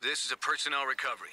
This is a personnel recovery.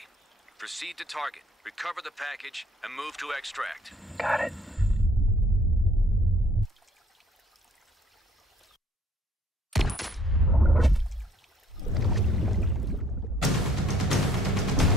Proceed to target, recover the package, and move to extract. Got it.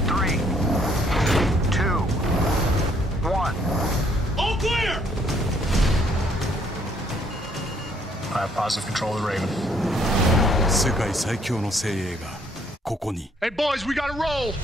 Three, two, one. All clear! I have positive control of the Raven. 世界最強の精鋭が ここに Hey, boys, we gotta roll!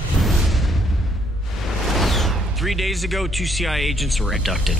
Three days ago, two CIA agents were abducted.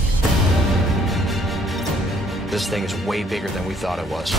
This thing is way bigger than we thought it was.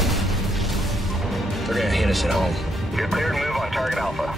They're gonna hit us at home. You're cleared to move on target Alpha.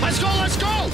Let's go, let's go! This will be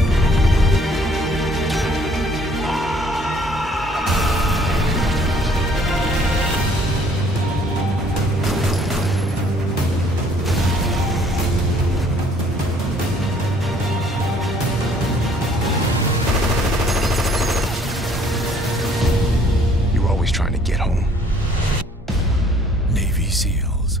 Seals.